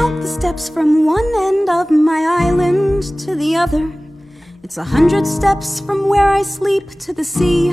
count the steps from one end of my island to the other. It's a hundred steps from where I sleep to the sea.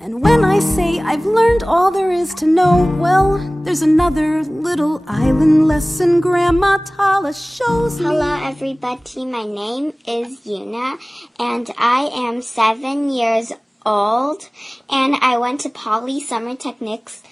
And when I say I've learned all there is to know, well, there's another little island lesson Grandma Tala shows me. Hello, everybody. My name is Yuna, and I am seven years old, and I went to Poly Summer Techniques,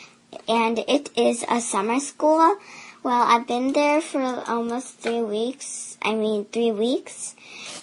and it is a summer school. Well, I've been there for almost three weeks. I mean, three weeks,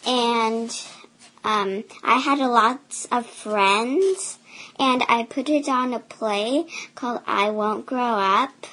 and um, I had a lot of friends, and I put it on a play called "I Won't Grow Up."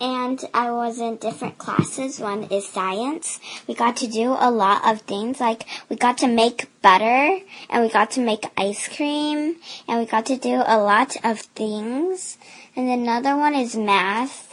and I was in different classes. One is science. We got to do a lot of things like we got to make butter and we got to make ice cream and we got to do a lot of things. And another one is math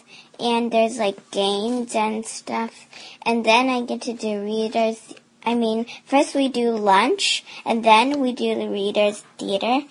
and there's like games and stuff. And then I get to do readers. I mean, first we do lunch and then we do the readers theater.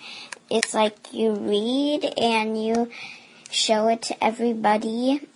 It's like you read and you show it to everybody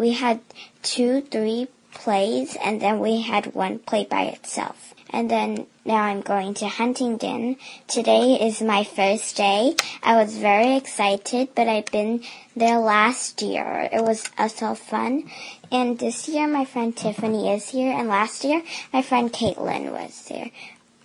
we had two, three plays, and then we had one play by itself. And then now I'm going to Huntington. Today is my first day. I was very excited, but I've been there last year. It was uh, so fun. And this year my friend Tiffany is here, and last year my friend Caitlin was there.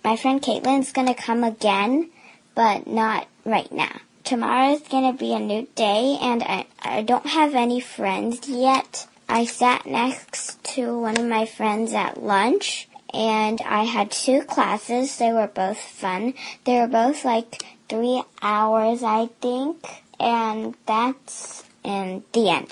My friend Caitlin's gonna come again, but not right now tomorrow is to be a new day and I, I don't have any friends yet. I sat next to one of my friends at lunch and I had two classes. They were both fun. They were both like three hours, I think. And that's in the end.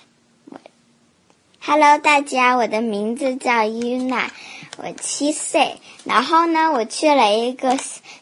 Hello，大家，我的名字叫 Yuna，我七岁。然后呢，我去了一个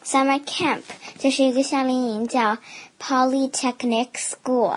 summer camp，就是一个夏令营，叫 Polytechnic School。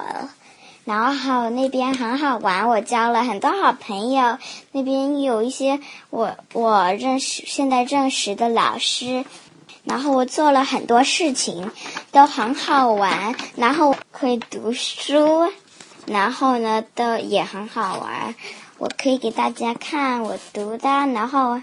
然后那边很好玩，我交了很多好朋友。那边有一些我我认识现在认识的老师。然后我做了很多事情，都很好玩。然后可以读书。然后呢，都也很好玩，我可以给大家看我读的。然后，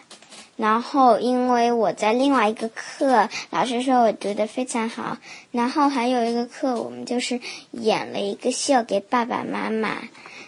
然后因为我在另外一个课，老师说我读的非常好。然后还有一个课，我们就是演了一个秀给爸爸妈妈。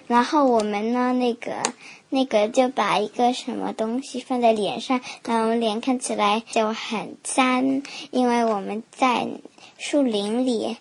然后我们呢，那个那个就把一个什么东西放在脸上，然后脸看起来就很脏，因为我们在树林里。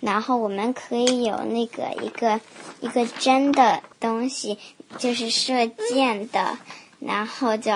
然后我们可以有那个一个一个真的东西，就是射箭的，然后就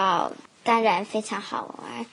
当然非常好玩。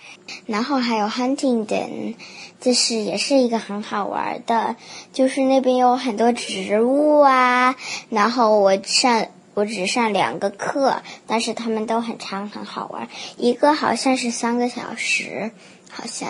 然后还有 Huntington，这是也是一个很好玩的，就是那边有很多植物啊。然后我上我只上两个课，但是他们都很长，很好玩。一个好像是三个小时，好像。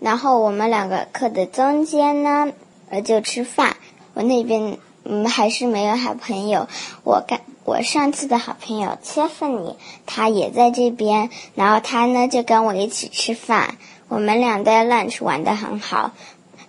然后我们两个课的中间呢。呃，就吃饭。我那边嗯还是没有好朋友。我刚我上次的好朋友 Tiffany，她也在这边。然后他呢就跟我一起吃饭。我们俩在 lunch 玩的很好。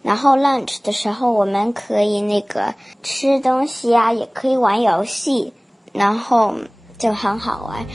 然后 lunch 的时候，我们可以那个吃东西啊，也可以玩游戏，然后就很好玩。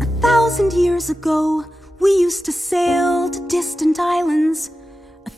A thousand years ago. We used to sail to distant islands.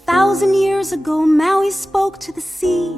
thousand years ago, Maui spoke to the sea.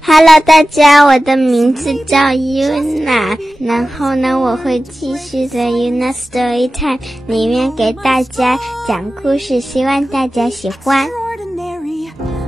Hello，大家，我的名字叫 Yuna，然后呢，我会继续在 Yuna Story Time 里面给大家讲故事，希望大家喜欢。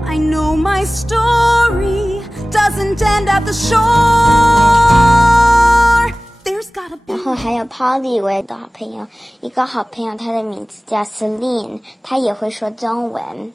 I know my story doesn't end at the shore. There's gotta be. 然后还有 Poly，我的好朋友，一个好朋友，他的名字叫 Celine，他也会说中文。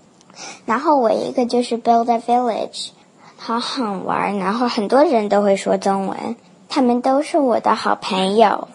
然后我一个就是 Build a Village，好好玩，然后很多人都会说中文，他们都是我的好朋友。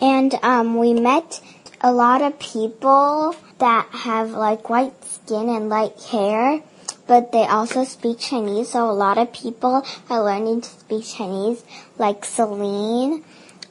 And um, we met a lot of people that have like white skin and light hair. But they also speak Chinese, so a lot of people are learning to speak Chinese, like Celine.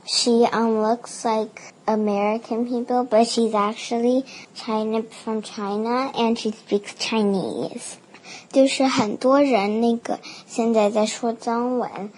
She um looks like American people, but she's actually China from China, and she speaks Chinese. 就是很多人那个现在在说中文，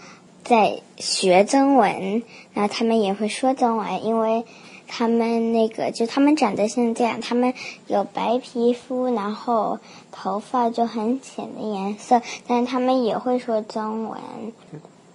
在学中文，然后他们也会说中文，因为他们那个就他们长得像这样，他们有白皮肤，然后头发就很浅的颜色，但是他们也会说中文，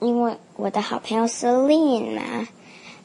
因为我的好朋友 Celine 嘛。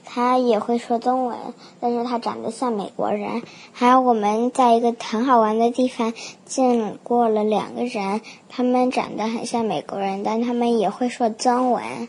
他也会说中文，但是他长得像美国人。还有我们在一个很好玩的地方见过了两个人，他们长得很像美国人，但他们也会说中文。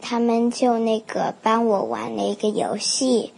他们就那个帮我玩了一个游戏，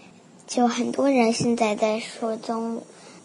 就很多人现在在说中，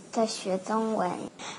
在学中文。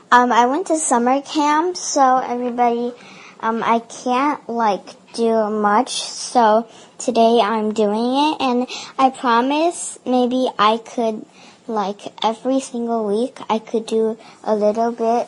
Um, I went to summer camp, so everybody, um, I can't like do much, so today I'm doing it and I promise maybe I could like every single week I could do a little bit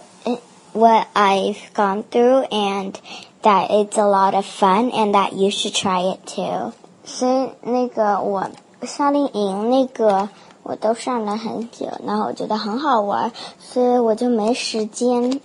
what I've gone through and that it's a lot of fun and that you should try it too. 所以那个我夏令营那个我都上了很久，然后我觉得很好玩，所以我就没时间。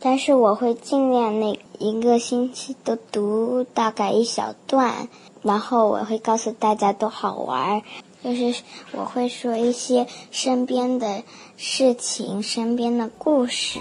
但是我会尽量那 一个星期都读大概一小段。然后我会告诉大家都好玩，就是我会说一些身边的事情、身边的故事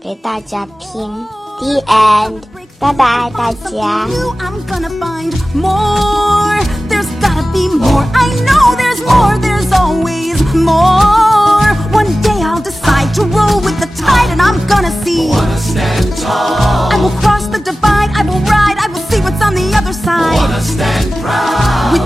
给大家听。The end，拜拜大家。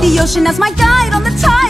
The ocean as my guide on the top.